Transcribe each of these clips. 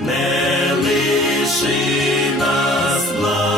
не лиши нас зла.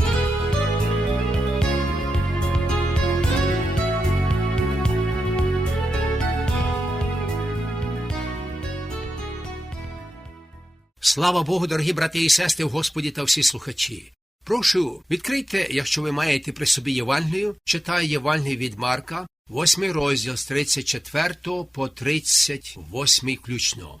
Слава Богу, дорогі брати і сестри в Господі та всі слухачі. Прошу, відкрийте, якщо ви маєте при собі Євангелію, читаю Євангелію від Марка, 8 розділ з 34 по 38 включно.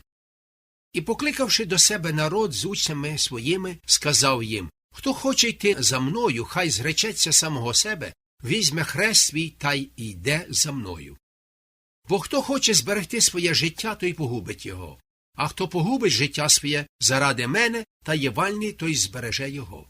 І, покликавши до себе народ з учнями своїми, сказав їм Хто хоче йти за мною, хай зречеться самого себе, візьме хрест свій та й йде за мною. Бо хто хоче зберегти своє життя, той погубить його, а хто погубить життя своє заради мене та Євангелії, той збереже його.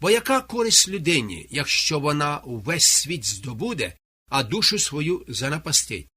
Бо яка користь людині, якщо вона увесь світ здобуде, а душу свою занапастить?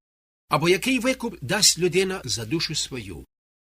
Або який викуп дасть людина за душу свою?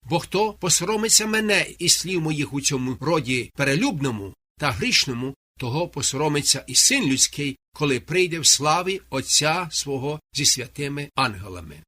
Бо хто посоромиться мене і слів моїх у цьому роді перелюбному та грішному, того посоромиться і син людський, коли прийде в славі Отця свого зі святими ангелами.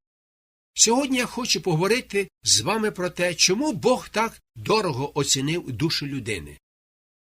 Сьогодні я хочу поговорити з вами про те, чому Бог так дорого оцінив душу людини.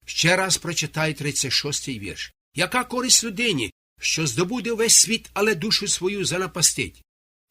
Ще раз прочитаю 36-й вірш. Яка користь людині, що здобуде весь світ, але душу свою занапастить?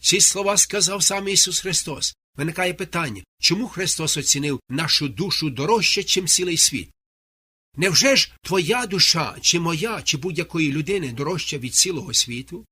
Ці слова сказав сам Ісус Христос. Виникає питання, чому Христос оцінив нашу душу дорожче, чим цілий світ? Невже ж твоя душа, чи моя, чи будь-якої людини дорожча від цілого світу?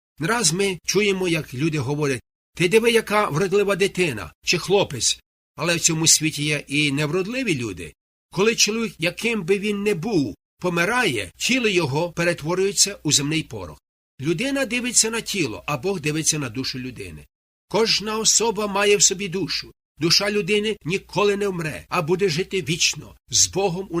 Раз ми чуємо, як люди говорять ти диви, яка вродлива дитина чи хлопець, але в цьому світі є і невродливі люди. Коли чоловік, яким би він не був, помирає, тіло його перетворюється у земний порох. Людина дивиться на тіло, а Бог дивиться на душу людини. Кожна особа має в собі душу. Душа людини ніколи не вмре, а буде жити вічно, з Богом у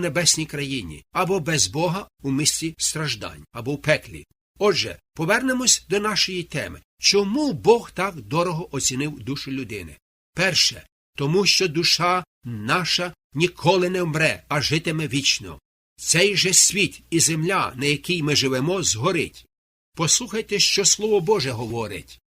небесній країні, або без Бога у місці страждань, або в пеклі. Отже, повернемось до нашої теми. Чому Бог так дорого оцінив душу людини? Перше, тому що душа наша ніколи не вмре, а житиме вічно. Цей же світ і земля, на якій ми живемо, згорить. Послухайте, що Слово Боже говорить.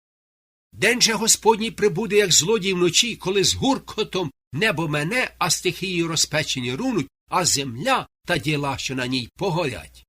День же Господній прибуде, як злодій вночі, коли з гуркотом небо мене, а стихії розпечені рунуть, а земля та діла, що на ній погорять.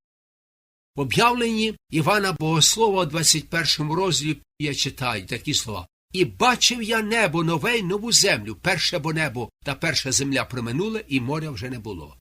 В об'явленні Івана Богослова у 21 розділі я читаю такі слова. І бачив я небо нове й нову землю, перше бо небо та перша земля проминули, і моря вже не було.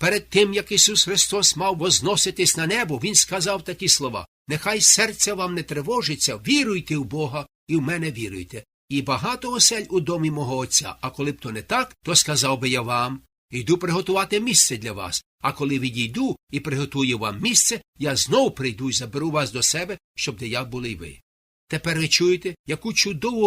Перед тим, як Ісус Христос мав возноситись на небо, Він сказав такі слова Нехай серце вам не тривожиться, віруйте в Бога і в мене віруйте. І багато осель у домі мого Отця, а коли б то не так, то сказав би я вам йду приготувати місце для вас, а коли відійду і приготую вам місце, я знов прийду і заберу вас до себе, щоб де я були й ви. Тепер ви чуєте, яку чудову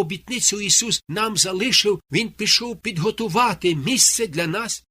обітницю Ісус нам залишив, Він пішов підготувати місце для нас.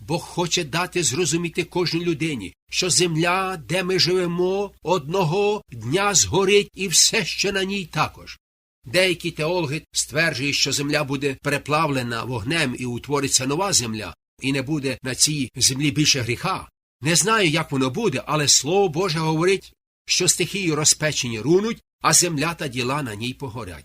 Бог хоче дати зрозуміти кожній людині, що земля, де ми живемо, одного дня згорить і все ще на ній також. Деякі теологи стверджують, що земля буде переплавлена вогнем і утвориться нова земля, і не буде на цій землі більше гріха. Не знаю, як воно буде, але Слово Боже говорить, що стихії розпечені рунуть, а земля та діла на ній погорять.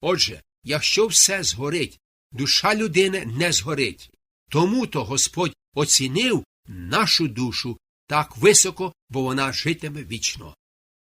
Отже, якщо все згорить, душа людини не згорить. Тому то Господь оцінив нашу душу так високо, бо вона житиме вічно.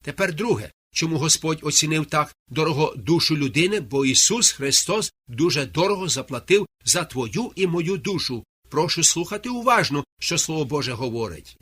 Тепер друге, чому Господь оцінив так дорого душу людини, бо Ісус Христос дуже дорого заплатив за твою і мою душу. Прошу слухати уважно, що Слово Боже говорить.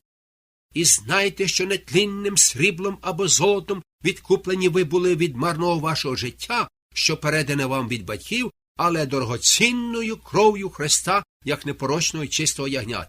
І знайте, що нетлінним сріблом або золотом відкуплені ви були від марного вашого життя, що передане вам від батьків, але дорогоцінною кров'ю Христа, як непорочного і чистого ягнят.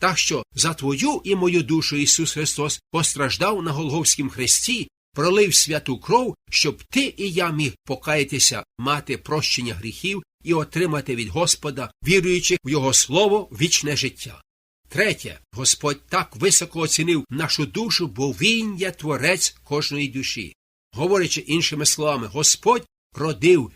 Так що за твою і мою душу Ісус Христос постраждав на Голговськім хресті, пролив святу кров, щоб ти і я міг покаятися, мати прощення гріхів і отримати від Господа, віруючи в Його Слово, вічне життя. Третє, Господь так високо оцінив нашу душу, бо Він є творець кожної душі. Говорячи іншими словами, Господь родив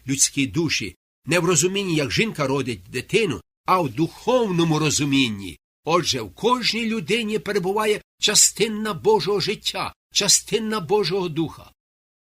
людські душі не в розумінні, як жінка родить дитину, а в духовному розумінні. Отже, в кожній людині перебуває частина Божого життя, частина Божого Духа.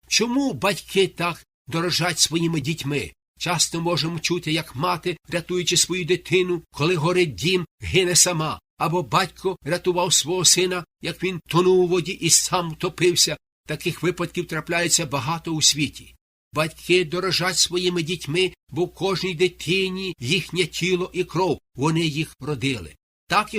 Чому батьки так дорожать своїми дітьми? Часто можемо чути, як мати, рятуючи свою дитину, коли горить дім, гине сама, або батько рятував свого сина, як він тонув у воді і сам топився. Таких випадків трапляється багато у світі. Батьки дорожать своїми дітьми, бо в кожній дитині їхнє тіло і кров, вони їх родили. Так і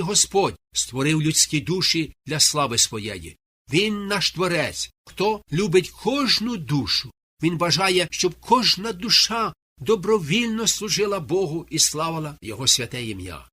Господь створив людські душі для слави своєї. Він наш творець, хто любить кожну душу. Він бажає, щоб кожна душа добровільно служила Богу і славила Його святе ім'я.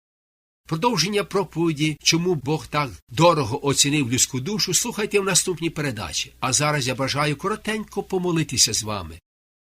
Продовження проповіді, чому Бог так дорого оцінив людську душу, слухайте в наступній передачі. А зараз я бажаю коротенько помолитися з вами.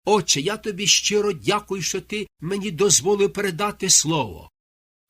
Отче, я тобі щиро дякую, що ти мені дозволив передати слово.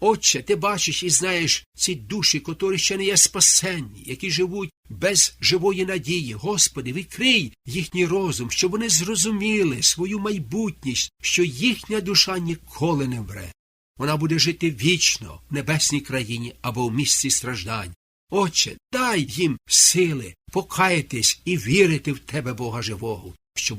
Отче, ти бачиш і знаєш ці душі, котрі ще не є спасенні, які живуть без живої надії. Господи, відкрий їхній розум, щоб вони зрозуміли свою майбутність, що їхня душа ніколи не вмре. Вона буде жити вічно в небесній країні або в місці страждань. Отче, дай їм сили покаятись і вірити в Тебе, Бога живого, щоб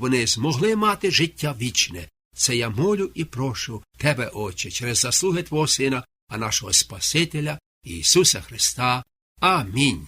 вони змогли мати життя вічне. Це я молю і прошу Тебе, Отче, через заслуги Твого Сина, а нашого Спасителя Ісуса Христа. Амінь.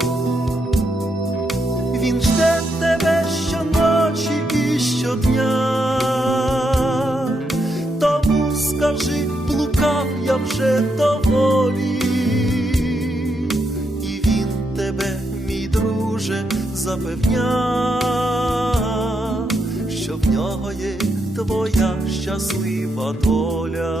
Твоя щаслива доля.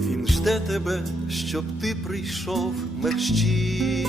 Він жде тебе, щоб ти прийшов мерщій,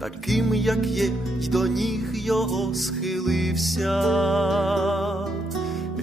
таким, як є, й до ніг його схилився.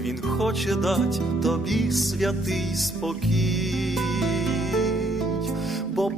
Він хоче дать тобі святий спокій,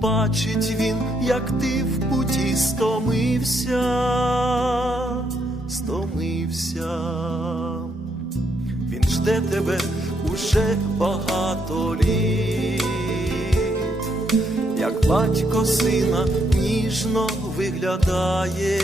бачить він, як ти в путі стомився, стомився. Він жде тебе уже багато літ, як батько сина ніжно виглядає,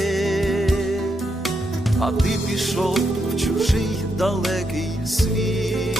а ти пішов в чужий далекий світ,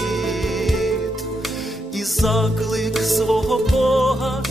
і заклик свого Бога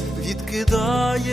відкидаєш,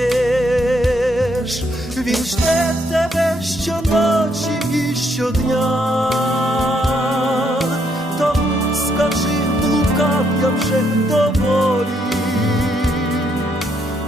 він жде тебе щоночі і щодня. Тому скажи, блукав я вже доволі,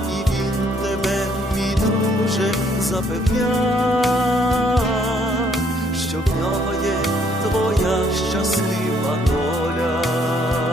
і він тебе, мій друже, запевня, що в нього є твоя щаслива доля.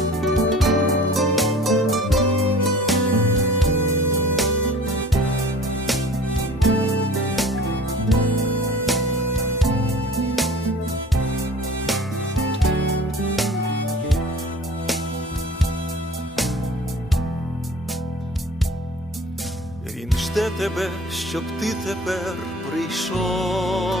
Жде тебе, щоб ти тепер прийшов,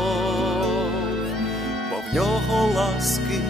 бо в нього ласки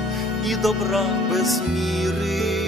і добра без міри.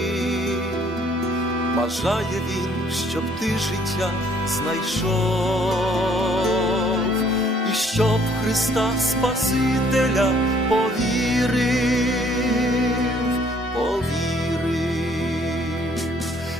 Бажає він, щоб ти життя знайшов, і щоб Христа Спасителя повірив, повірив.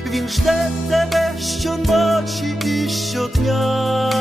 Він жде тебе щоночі і щодня.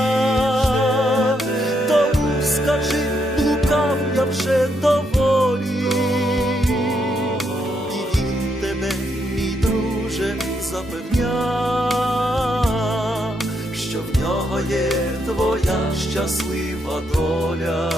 Тому скажи, блукав я вже доволі, і він тебе, мій друже, запевня, що в нього є твоя щаслива доля.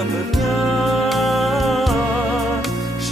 запевняй,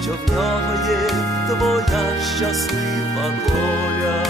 що в нього є твоя щаслива доля,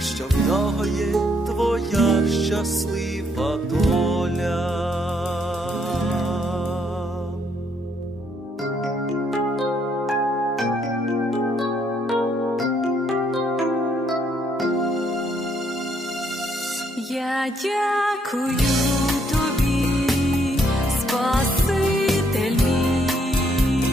що в нього є твоя щаслива доля.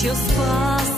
Що спас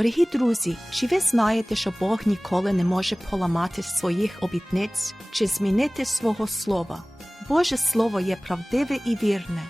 Дорогі друзі, чи ви знаєте, що Бог ніколи не може поламати своїх обітниць чи змінити свого слова? Боже Слово є правдиве і вірне,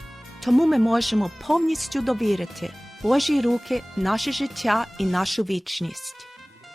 тому ми можемо повністю довірити Божі руки, наше життя і нашу вічність.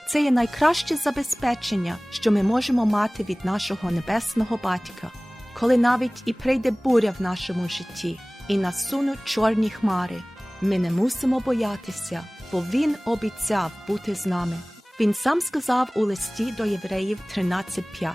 Це є найкраще забезпечення, що ми можемо мати від нашого небесного батька, коли навіть і прийде буря в нашому житті, і насунуть чорні хмари. Ми не мусимо боятися, бо Він обіцяв бути з нами. Він сам сказав у листі до євреїв 13.5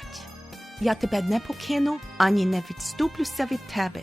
Я тебе не покину ані не відступлюся від тебе.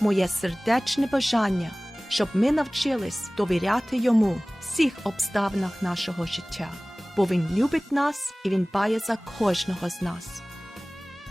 Моє сердечне бажання, щоб ми навчились довіряти йому всіх обставинах нашого життя, бо він любить нас і він дбає за кожного з нас.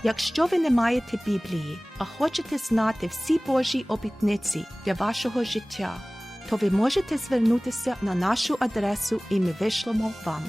Якщо ви не маєте Біблії, а хочете знати всі Божі обітниці для вашого життя, то ви можете звернутися на нашу адресу і ми вишлемо вам.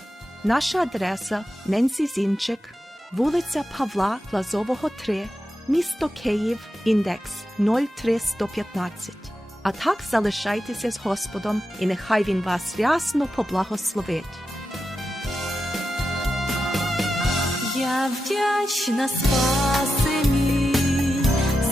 Наша адреса Ненсі Зінчик, вулиця Павла Глазового 3, місто Київ, індекс 03115. А так залишайтеся з Господом, і нехай Він вас рясно поблагословить. Я вдячна спаси мій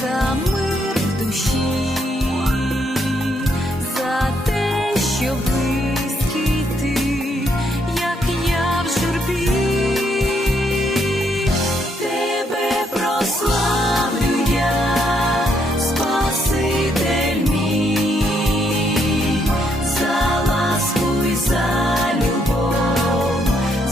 за мир в душі,